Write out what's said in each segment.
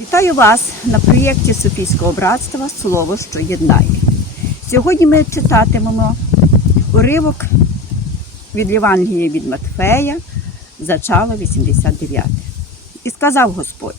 Вітаю вас на проєкті Софійського братства Слово, що єднає. Сьогодні ми читатимемо уривок від Євангелія від Матфея, зачало 89. І сказав Господь: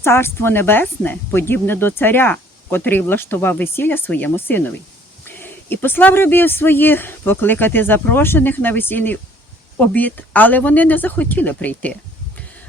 Царство Небесне подібне до царя, котрий влаштував весілля своєму синові, і послав рабів своїх покликати запрошених на весільний обід, але вони не захотіли прийти.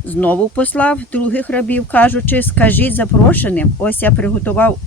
Знову послав других рабів, кажучи, скажіть запрошеним, ось я приготував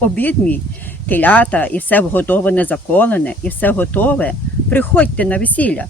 обід мій, телята, і все вготоване заколене, і все готове. Приходьте на весілля.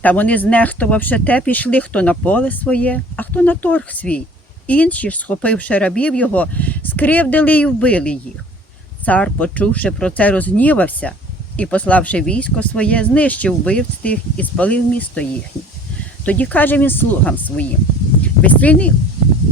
Та вони, знехтувавши те, пішли хто на поле своє, а хто на торг свій. Інші ж, схопивши рабів його, скривдили і вбили їх. Цар, почувши про це, розгнівався і, пославши військо своє, знищив вбивць тих і спалив місто їхнє. Тоді каже він слугам своїм: Весільний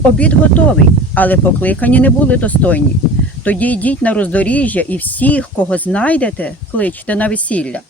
обід готовий, але покликані не були достойні. Тоді йдіть на роздоріжжя і всіх, кого знайдете, кличте на весілля.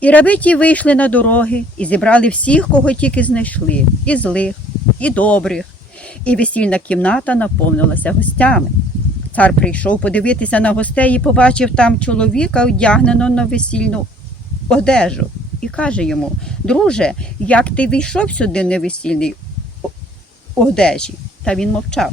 І раби ті вийшли на дороги і зібрали всіх, кого тільки знайшли, і злих, і добрих. І весільна кімната наповнилася гостями. Цар прийшов подивитися на гостей і побачив там чоловіка, одягненого на весільну одежу, і каже йому: Друже, як ти війшов сюди невесільний одежі? Та він мовчав.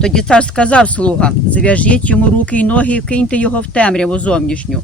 Тоді цар сказав слугам: зв'яжіть йому руки й ноги і киньте його в темряву зовнішню.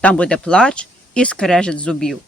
Там буде плач і скрежет зубів,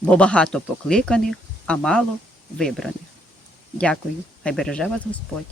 бо багато покликаних, а мало вибраних. Дякую. Хай береже вас Господь.